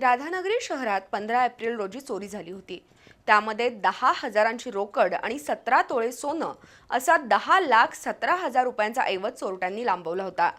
राधानगरी शहरात पंधरा एप्रिल रोजी चोरी झाली होती. त्यामध्ये दहा हजारांची रोकड आणि सतरा तोळे सोनं असा दहा लाख सतरा हजार रुपयांचा ऐवज चोरट्यांनी लांबवला होता.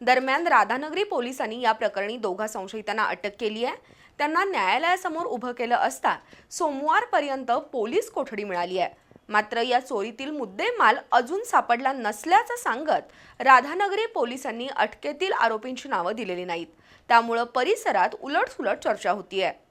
दरम्यान राधानगरी पोलिसांनी या प्रकरणी दोघा संशयितांना अटक केली आहे. त्यांना न्यायालयासमोर उभं केलं असता सोमवारपर्यंत पोलीस कोठडी मिळाली आहे. मात्र या चोरीतील मुद्देमाल अजून सापडला नसल्याचं सांगत राधानगरी पोलिसांनी अटकेतील आरोपींची नावं दिलेली नाहीत. त्यामुळं परिसरात उलटसुलट चर्चा होतीये.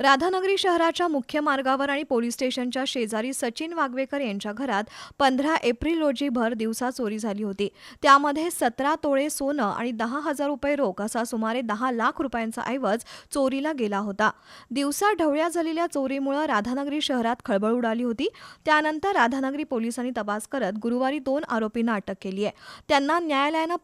राधानगरी शहराच्या मुख्य मार्गावर आणि पोलीस स्टेशनच्या शेजारी सचिन वागवेकर यांच्या घरात पंधरा एप्रिल रोजी भर दिवसा चोरी झाली होती. त्यामध्ये सतरा तोळे सोनं आणि दहा हजार रुपये रोख असा सुमारे दहा लाख रुपयांचा ऐवज चोरीला गेला होता. दिवसा ढवळ्या झालेल्या चोरीमुळे राधानगरी शहरात खळबळ उडाली होती. त्यानंतर राधानगरी पोलिसांनी तपास करत गुरुवारी दोन आरोपींना अटक केली आहे. त्यांना न्यायालयानं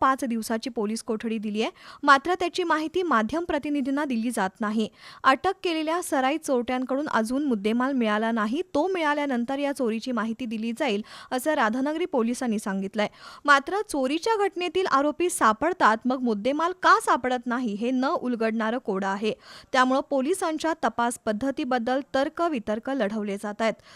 पाच दिवसाची पोलीस कोठडी दिली आहे. मात्र त्याची माहिती माध्यम प्रतिनिधींना दिली जात नाही. अटक केलेल्या सराई चोरट्यांकडून अजून मुद्देमाल मिळाला नाही तो मिळाल्यानंतर या चोरीची माहिती दिली जाईल असं राधानगरी पोलिसांनी सांगितलंय. मात्र चोरीच्या घटनेतील आरोपी सापडतात मग मुद्देमाल का सापडत नाही हे न उलगडणारं कोडं आहे. त्यामुळं पोलिसांच्या तपास पद्धतीबद्दल तर्क वितर्क लढवले जात आहेत.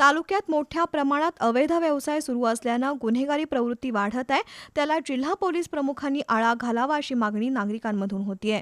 तालुक्यात मोठ्या प्रमाणात अवैध व्यवसाय सुरू असल्यानं गुन्हेगारी प्रवृत्ती वाढत आहे त्याला जिल्हा पोलीस प्रमुखांनी आळा घालावा अशी मागणी नागरिकांमधून होतीये.